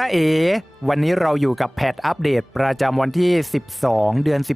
ตาเอ วันนี้เราอยู่กับแพทอัปเดตประจำวันที่ 12 เดือน 12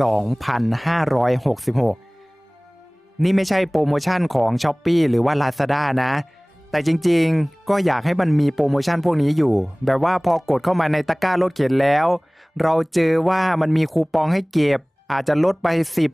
2566 นี่ไม่ใช่โปรโมชั่นของ s h อ p e e หรือว่า Lazada นะ แต่จริงๆ ก็อยากให้มันมีโปรโมชั่นพวกนี้อยู่ แบบว่าพอกดเข้ามาในตะกร้ารถเข็นแล้ว เราเจอว่ามันมีคูปองให้เก็บ อาจจะลดไป 10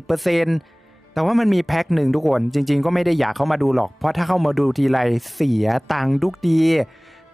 20%แต่ว่ามันมีแพ็คหนึ่งทุกคนจริง ๆ ก็ไม่ได้อยากเข้ามาดูหรอก เพราะถ้าเข้ามาดูทีไรเสียตังค์ทุกที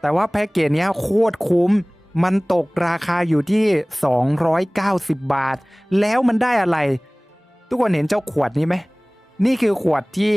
แต่ว่าแพ็กเกจนี้โคตรคุ้ม มันตกราคาอยู่ที่ 290 บาท แล้วมันได้อะไร ทุกคนเห็นเจ้าขวดนี้ไหม นี่คือขวดที่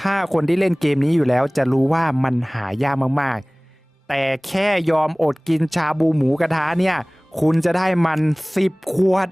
ถ้าคนที่เล่นเกมนี้อยู่แล้วจะรู้ว่ามันหายากมากๆ แต่แค่ยอมอดกินชาบูหมูกระทะเนี่ย คุณจะได้มัน 10 ขวด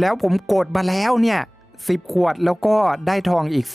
แล้วผมกดมาแล้วเนี่ย 10 ขวดแล้วก็ได้ทองอีก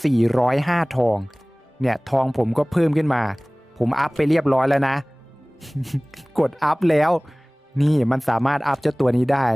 405 ทอง เนี่ยทองผมก็เพิ่มขึ้นมา ผมอัพไปเรียบร้อยแล้วนะ กดอัพแล้ว นี่มันสามารถอัพเจ้าตัวนี้ได้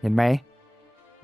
เห็นไหม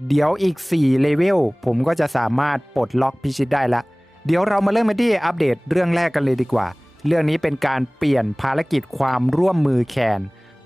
เดี๋ยวอีก 4 เลเวล ผมก็จะสามารถปลดล็อกพิชิตได้ละ เดี๋ยวเรามาเริ่มกันที่อัปเดตเรื่องแรกกันเลยดีกว่า เรื่องนี้เป็นการเปลี่ยนภารกิจความร่วมมือแคน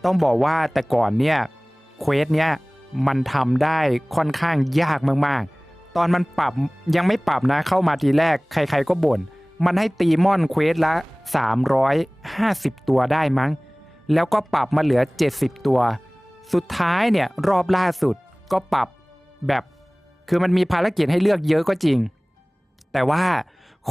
ต้องบอกว่าแต่ก่อนเนี่ยเควสเนี้ยมันทำได้ค่อนข้างยากมากๆ ตอนมันปรับยังไม่ปรับนะเข้ามาทีแรกใคร ๆก็บ่น มันให้ตีมอนเควสละ 350 ตัวได้มั้ง แล้วก็ปรับมาเหลือ 70 ตัว สุดท้ายเนี่ยรอบล่าสุดก็ปรับแบบ คือมันมีภารกิจให้เลือกเยอะก็จริง แต่ว่า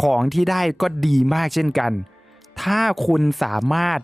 ของที่ได้ก็ดีมากเช่นกัน ถ้าคุณสามารถ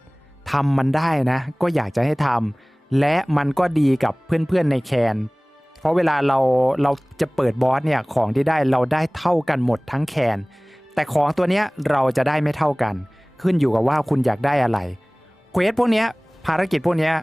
ทำมันได้นะ ก็อยากจะให้ทำและมันก็ดีกับเพื่อนๆในแคน เพราะเวลาเราเราจะเปิดบอสเนี่ยของที่ได้เราได้เท่ากันหมดทั้งแคน แต่ของตัวเนี้ยเราจะได้ไม่เท่ากัน ขึ้นอยู่กับว่าคุณอยากได้อะไรเควสพวกเนี้ยภารกิจพวกเนี้ย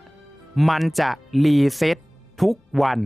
มันจะรีเซ็ตทุกวัน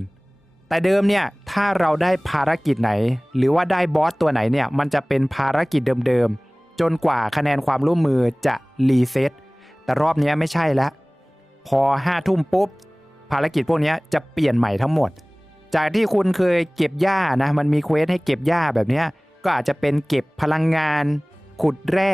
แต่เดิมเนี่ยถ้าเราได้ภารกิจไหน หรือว่าได้บอสตัวไหนเนี่ยมันจะเป็นภารกิจเดิมๆ จนกว่าคะแนนความร่วมมือจะรีเซ็ตแต่รอบนี้ไม่ใช่แล้ว พอห้าทุ่มปุ๊บ ภารกิจพวกนี้จะเปลี่ยนใหม่ทั้งหมด จากที่คุณเคยเก็บหญ้านะมันมีเควสให้เก็บหญ้าแบบนี้ ก็อาจจะเป็นเก็บพลังงาน ขุดแร่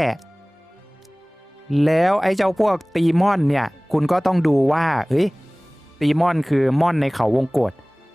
แล้วไอ้เจ้าพวกตีมอนเนี่ย คุณก็ต้องดูว่าเฮ้ยตีมอนคือมอนในเขาวงกฏ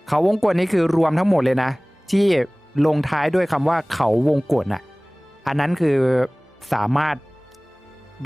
เขาวงกฏนี่คือรวมทั้งหมดเลยนะ ที่ลงท้ายด้วยคำว่าเขาวงกฏน่ะอันนั้นคือสามารถ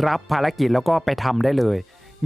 รับภารกิจแล้วก็ไปทำได้เลย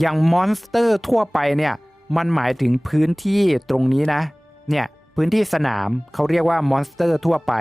อย่างมอนสเตอร์ทั่วไปเนี่ยมันหมายถึงพื้นที่ตรงนี้นะ เนี่ยพื้นที่สนามเขาเรียกว่ามอนสเตอร์ทั่วไป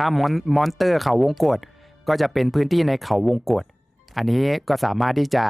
ถ้ามอนมอนเตอร์เขาวงกฏก็จะเป็นพื้นที่ในเขาวงกฏอันนี้ก็สามารถที่จะ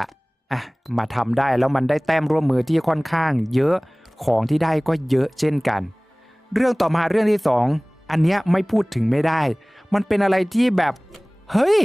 อะมาทำได้แล้วมันได้แต้มร่วมมือที่ค่อนข้างเยอะของที่ได้ก็เยอะเช่นกัน เรื่องต่อมาเรื่องที่สองอันเนี้ยไม่พูดถึงไม่ได้ มันเป็นอะไรที่แบบเฮ้ย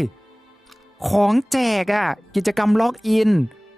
ของแจกอะกิจกรรมล็อกอิน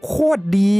โคตรดี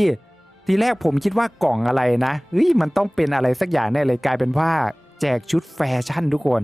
ทีแรกผมคิดว่ากล่องอะไรนะเฮ้ยมันต้องเป็นอะไรสักอย่างแน่เลยกลายเป็นว่าแจกชุดแฟชั่นทุกคน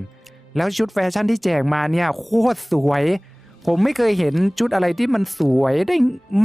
แล้วชุดแฟชั่นที่แจกมาเนี่ยโคตรสวย ผมไม่เคยเห็นชุดอะไรที่มันสวยได้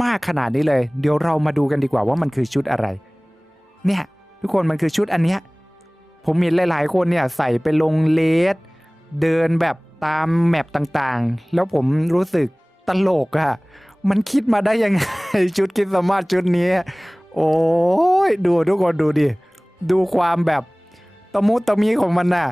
มากขนาดนี้เลย เดี๋ยวเรามาดูกันดีกว่าว่ามันคือชุดอะไร เนี่ยทุกคนมันคือชุดอันเนี้ยผมเห็นหลาย ๆ คนเนี่ยใส่ไปลงเลสเดินแบบตามแมปต่างๆ แล้วผมรู้สึกตลกอะมันคิดมาได้ยังไง ชุดคิดสต์มาสชุดนี้ โอ้ยดูทุกคนดูดิ ดูความแบบตะมุตะมีของมันน่ะ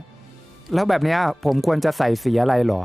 แล้วแบบเนี้ย ผมควรจะใส่สีอะไรหรอ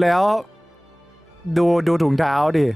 แล้วดูดูถุงเท้าดิ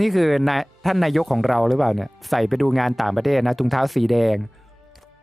นี่คือนายท่านนายกของเราหรือเปล่าเนี่ย ใส่ไปดูงานต่างประเทศนะถุงเท้าสีแดง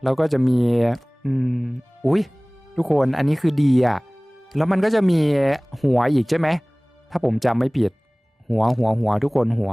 แล้วก็จะมี อืมอุ้ยทุกคนอันนี้คือดีอะ่ะ แล้วมันก็จะมีหัวอีกใช่ไหม ถ้าผมจำไม่ผิด หัวหัวหัวทุกคนหัว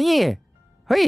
นี่ เฮ้ย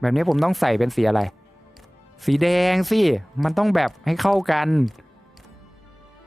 แบบนี้ผมต้องใส่เป็นสีอะไร สีแดงสิ มันต้องแบบให้เข้ากัน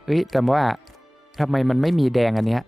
เอ้ยแต่ว่าทำไมมันไม่มีแดงอันเนี้ย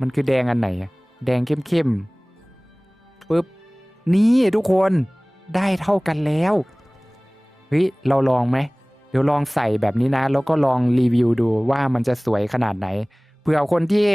มันคือแดงอันไหน แดงเข้มๆปึ๊บ นี่ทุกคนได้เท่ากันแล้ว เฮ้ย เราลองไหม เดี๋ยวลองใส่แบบนี้นะ แล้วก็ลองรีวิวดูว่ามันจะสวยขนาดไหน เผื่อคนที่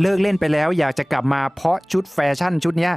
เลิกเล่นไปแล้วอยากจะกลับมาเพราะชุดแฟชั่นชุดเนี้ย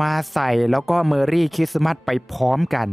มาใส่แล้วก็เมอรี่คริสต์มาสไปพร้อมกัน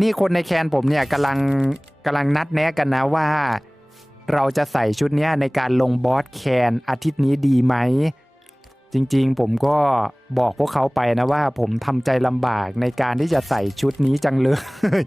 นี่คนในแคนผมเนี่ยกำลังกำลังนัดแนะกันนะว่า เราจะใส่ชุดนี้ในการลงบอสแคนอาทิตย์นี้ดีไหม จริงๆ ผมก็บอกพวกเขาไปนะว่า ผมทำใจลำบากในการที่จะใส่ชุดนี้จังเลย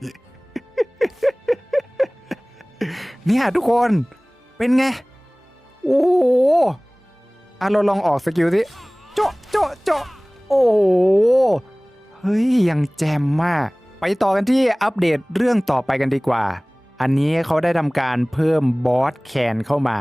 เนี่ยทุกคนเป็นไง โอ้โหอะเราลองออกสกิลสิโจะโจะโจะโอ้โห ฮ้ย ยังแจมมาก ไปต่อกันที่อัปเดตเรื่องต่อไปกันดีกว่า อันนี้เขาได้ทำการเพิ่มบอสแคนเข้ามา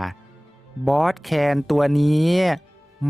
บอสแคนตัวนี้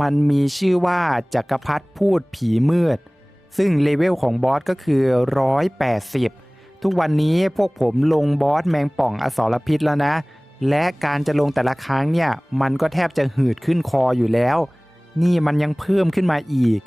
มันมีชื่อว่าจักรพรรดิพูดผีมืด ซึ่งเลเวลของบอสก็คือ 180 ทุกวันนี้พวกผมลงบอสแมงป่องอสรพิษแล้วนะ และการจะลงแต่ละครั้งเนี่ย มันก็แทบจะหืดขึ้นคออยู่แล้ว นี่มันยังเพิ่มขึ้นมาอีก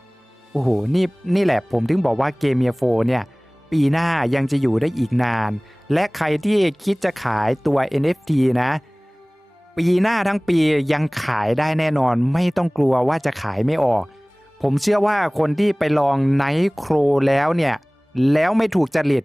โอ้โหนี่นี่แหละผมถึงบอกว่าเกมเมียโฟเนี่ยปีหน้ายังจะอยู่ได้อีกนาน และใครที่คิดจะขายตัว NFT นะ ปีหน้าทั้งปียังขายได้แน่นอน ไม่ต้องกลัวว่าจะขายไม่ออก ผมเชื่อว่าคนที่ไปลองไนท์โครแล้วเนี่ย แล้วไม่ถูกจริต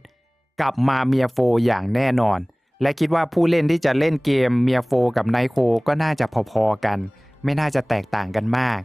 กลับมาเมียโฟอย่างแน่นอน และคิดว่าผู้เล่นที่จะเล่นเกมเมียโฟกับไนโคก็น่าจะพอๆกัน ไม่น่าจะแตกต่างกันมาก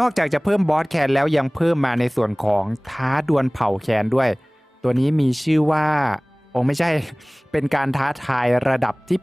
นอกจากจะเพิ่มบอสแคนแล้วยังเพิ่มมาในส่วนของท้าดวลเผ่าแคนด้วย ตัวนี้มีชื่อว่าโอ้ไม่ใช่ เป็นการท้าทายระดับที่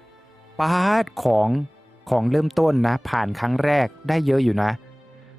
8 ปาร์ตของของเริ่มต้นนะ ผ่านครั้งแรกได้เยอะอยู่นะ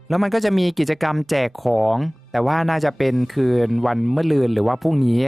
แล้วมันก็จะมีกิจกรรมแจกของ แต่ว่าน่าจะเป็นคืนวันเมื่อลืนหรือว่าพรุ่งนี้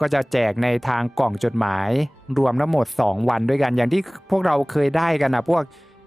ก็จะแจกในทางกล่องจดหมาย รวมทั้งหมด 2 วันด้วยกัน อย่างที่พวกเราเคยได้กันนะพวก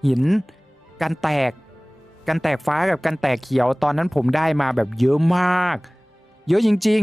หิน กันแตก กันแตกฟ้ากับกันแตกเขียวตอนนั้นผมได้มาแบบเยอะมาก เยอะจริง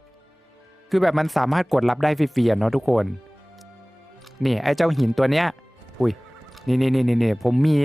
ๆ คือแบบมันสามารถกดรับได้ฟรีๆเนาะทุกคนนี่ไอ้เจ้าหินตัวเนี้ยอุ้ยนี่นี่นี่นี่ผมมี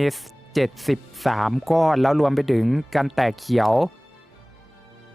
73 ก้อนแล้วรวมไปถึงกันแตกเขียว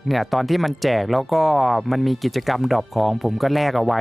เนี่ยตอนที่มันแจกแล้วก็มันมีกิจกรรมดรอปของผมก็แลกเอาไว้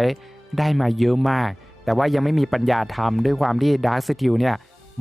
ได้มาเยอะมาก แต่ว่ายังไม่มีปัญญาทำด้วยความที่ดาร์ s สติลเนี่ย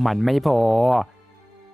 มันไม่พอ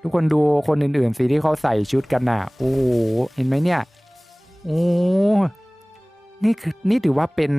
ทุกคนดูคนอื่นๆสิที่เขาใส่ชุดกันน่ะ โอ้โหเห็นไหมเนี่ยโอ้นี่คือนี่ถือว่าเป็น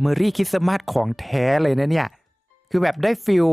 เมอรี่คริสต์มาสของแท้เลยนะเนี่ย คือแบบได้ฟิล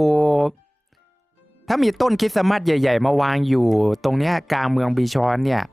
ถ้ามีต้นคริสต์มาสใหญ่ ๆ มาวางอยู่ ตรงเนี้ยกลางเมืองบีชอนเนี่ย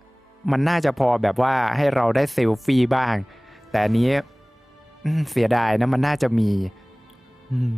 มันน่าจะพอแบบว่าให้เราได้เซลฟี่บ้าง แต่อันนี้เสียดายนะมันน่าจะมี อืม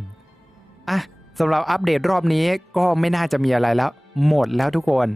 อะสำหรับอัปเดตรอบนี้ก็ไม่น่าจะมีอะไรแล้ว หมดแล้วทุกคน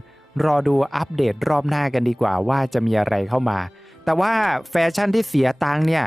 รอดูอัปเดตรอบหน้ากันดีกว่าว่าจะมีอะไรเข้ามา แต่ว่าแฟชั่นที่เสียตังเนี่ย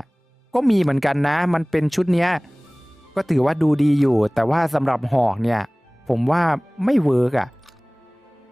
ก็มีเหมือนกันนะ มันเป็นชุดเนี้ยก็ถือว่าดูดีอยู่ แต่ว่าสำหรับหอกเนี่ย ผมว่าไม่เวิร์กอะ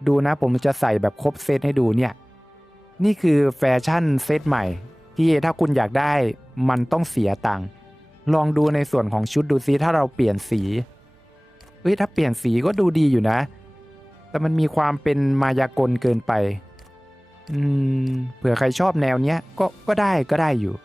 ดูนะผมจะใส่แบบครบเซตให้ดูเนี่ย นี่คือแฟชั่นเซตใหม่ ที่ถ้าคุณอยากได้มันต้องเสียตังค์ลองดูในส่วนของชุดดูซิถ้าเราเปลี่ยนสีเอ้ยถ้าเปลี่ยนสีก็ดูดีอยู่นะ แต่มันมีความเป็นมายากลเกินไป อืมเผื่อใครชอบแนวเนี้ยก็ก็ได้ก็ได้อยู่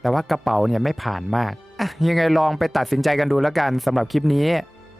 แต่ว่ากระเป๋าเนี่ยไม่ผ่านมากอะยังไงลองไปตัดสินใจกันดูแล้วกันสำหรับคลิปนี้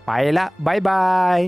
ไปละบายบาย